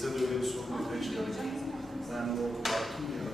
Bizde de öyle bir sorun ortaya çıktı. Ben de orada baktım ya.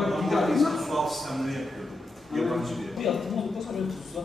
Ben bir daha insan su alt sistemleri yapıyorum. Yabancı bir. Bir yaptım olduktan sonra tutsa.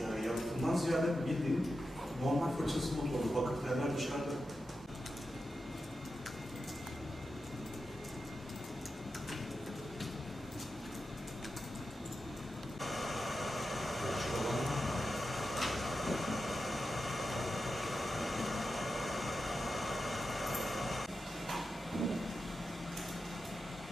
Ya yaptığımdan ziyade bildiğin normal fırçası motoru. Bakıp yerler dışarıda.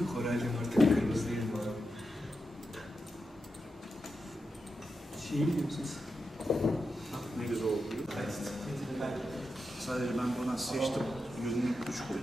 Yok Koraycığım artık kırmızı değil bu abi. Şeyi biliyorsunuz. Ne güzel oldu. Sadece ben buradan seçtim. Yüzünü üç ettim.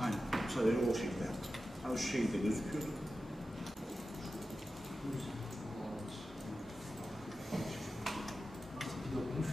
Aynen. Sadece o şekilde yaptım. Ha şu şekilde gözüküyor. Bir dokmuş.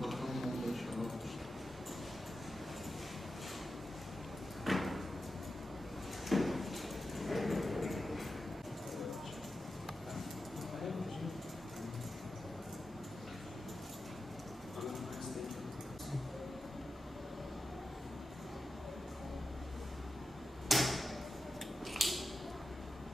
Bakalım ne oldu inşallah.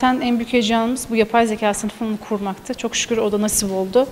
Zaten en büyük heyecanımız bu yapay zeka sınıfını kurmaktı. Çok şükür o da nasip oldu.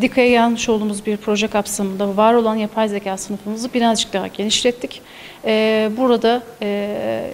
DİKA'ya yanlış olduğumuz bir proje kapsamında var olan yapay zeka sınıfımızı birazcık daha genişlettik. Ee, burada e,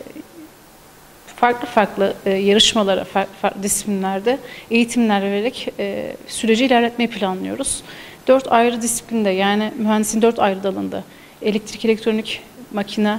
farklı farklı e, yarışmalara, farklı, farklı disiplinlerde eğitimler vererek e, süreci ilerletmeyi planlıyoruz. Dört ayrı disiplinde yani mühendisin dört ayrı dalında elektrik, elektronik, makine,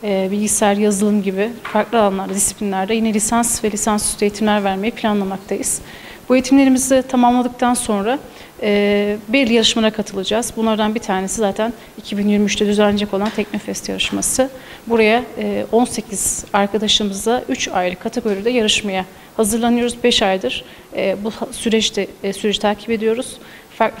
e, bilgisayar, yazılım gibi farklı alanlarda, disiplinlerde yine lisans ve lisansüstü eğitimler vermeyi planlamaktayız. Bu eğitimlerimizi tamamladıktan sonra e, belirli yarışmalara katılacağız. Bunlardan bir tanesi zaten 2023'te düzenlenecek olan Teknofest yarışması. Buraya e, 18 arkadaşımızla 3 ayrı kategoride yarışmaya hazırlanıyoruz. 5 aydır e, bu süreçte e, süreci takip ediyoruz. Farklı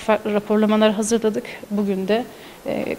farklı raporlamalar hazırladık. Bugün de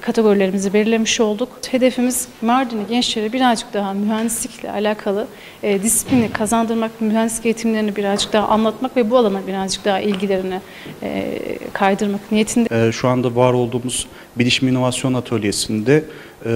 kategorilerimizi belirlemiş olduk. Hedefimiz Mardin'i gençlere birazcık daha mühendislikle alakalı e, disiplini kazandırmak, mühendislik eğitimlerini birazcık daha anlatmak ve bu alana birazcık daha ilgilerini e, kaydırmak niyetinde. Ee, Şu anda var olduğumuz bilişim inovasyon atölyesinde e,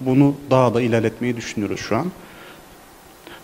bunu daha da ilerletmeyi düşünüyoruz şu an.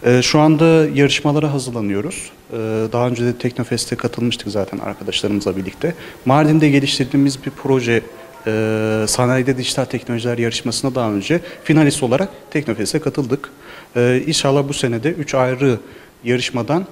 E, Şu anda yarışmalara hazırlanıyoruz. E, Daha önce de Teknofest'e katılmıştık zaten arkadaşlarımızla birlikte. Mardin'de geliştirdiğimiz bir proje e, sanayide dijital teknolojiler yarışmasına daha önce finalist olarak Teknofest'e katıldık. E, İnşallah bu sene de 3 ayrı yarışmadan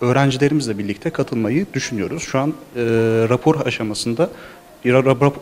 öğrencilerimizle birlikte katılmayı düşünüyoruz. Şu an e, rapor aşamasında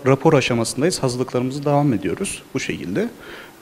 rapor aşamasındayız. Hazırlıklarımızı devam ediyoruz bu şekilde.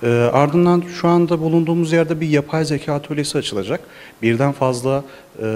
E, ardından şu anda bulunduğumuz yerde bir yapay zeka atölyesi açılacak. Birden fazla e,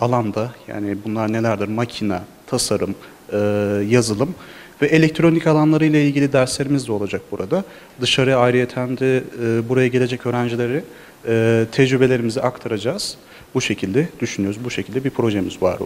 alanda yani bunlar nelerdir? Makine, tasarım, e, yazılım ve elektronik alanları ile ilgili derslerimiz de olacak burada. Dışarı ayrıyeten de e, buraya gelecek öğrencileri e, tecrübelerimizi aktaracağız. Bu şekilde düşünüyoruz. Bu şekilde bir projemiz var.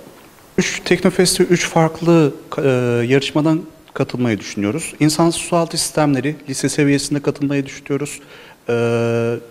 Üç Teknofest'e üç farklı e, yarışmadan katılmayı düşünüyoruz. İnsansız sualtı sistemleri lise seviyesinde katılmayı düşünüyoruz. E,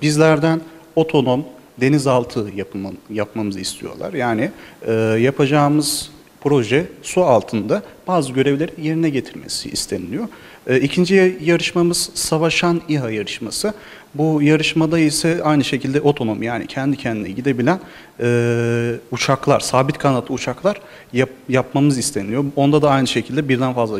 bizlerden otonom denizaltı yapımı, yapmamızı istiyorlar. Yani e, yapacağımız proje su altında bazı görevleri yerine getirmesi isteniliyor. E, İkinci yarışmamız Savaşan İHA yarışması. Bu yarışmada ise aynı şekilde otonom yani kendi kendine gidebilen e, uçaklar, sabit kanatlı uçaklar yap, yapmamız isteniyor. Onda da aynı şekilde birden fazla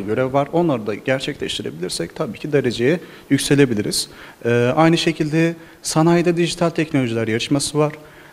görev var. Onları da gerçekleştirebilirsek tabii ki dereceye yükselebiliriz. E, aynı şekilde sanayide dijital teknolojiler yarışması var.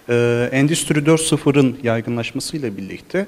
E, Endüstri 4.0'ın yaygınlaşmasıyla birlikte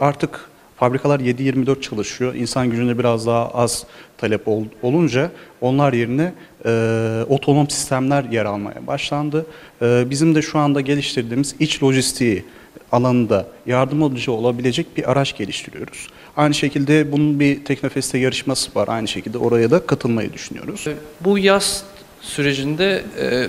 artık fabrikalar 7-24 çalışıyor. İnsan gücüne biraz daha az talep ol- olunca onlar yerine e, otonom sistemler yer almaya başlandı. E, bizim de şu anda geliştirdiğimiz iç lojistiği alanında yardımcı olabilecek bir araç geliştiriyoruz. Aynı şekilde bunun bir Teknofest'te yarışması var. Aynı şekilde oraya da katılmayı düşünüyoruz. Bu yaz sürecinde e,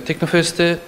Teknofest'e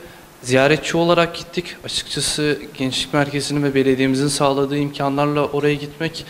ziyaretçi olarak gittik. Açıkçası Gençlik Merkezi'nin ve belediyemizin sağladığı imkanlarla oraya gitmek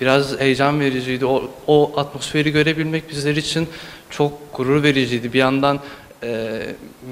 biraz heyecan vericiydi. O, o atmosferi görebilmek bizler için çok gurur vericiydi. Bir yandan e,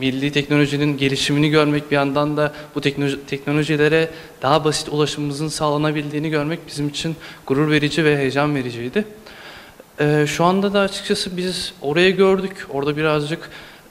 milli teknolojinin gelişimini görmek, bir yandan da bu teknoloji, teknolojilere daha basit ulaşımımızın sağlanabildiğini görmek bizim için gurur verici ve heyecan vericiydi. E, şu anda da açıkçası biz oraya gördük. Orada birazcık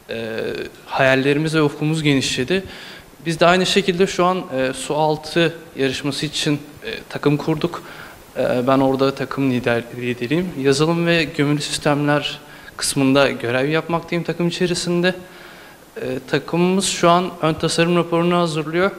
e, hayallerimiz ve ufkumuz genişledi. Biz de aynı şekilde şu an e, su altı yarışması için e, takım kurduk. E, ben orada takım lider, lideriyim. Yazılım ve gömülü sistemler kısmında görev yapmaktayım takım içerisinde. E, takımımız şu an ön tasarım raporunu hazırlıyor.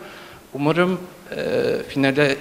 Umarım e, finale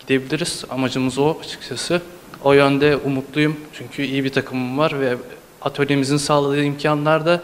gidebiliriz. Amacımız o açıkçası. O yönde umutluyum çünkü iyi bir takımım var ve atölyemizin sağladığı imkanlar da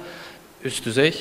üst düzey.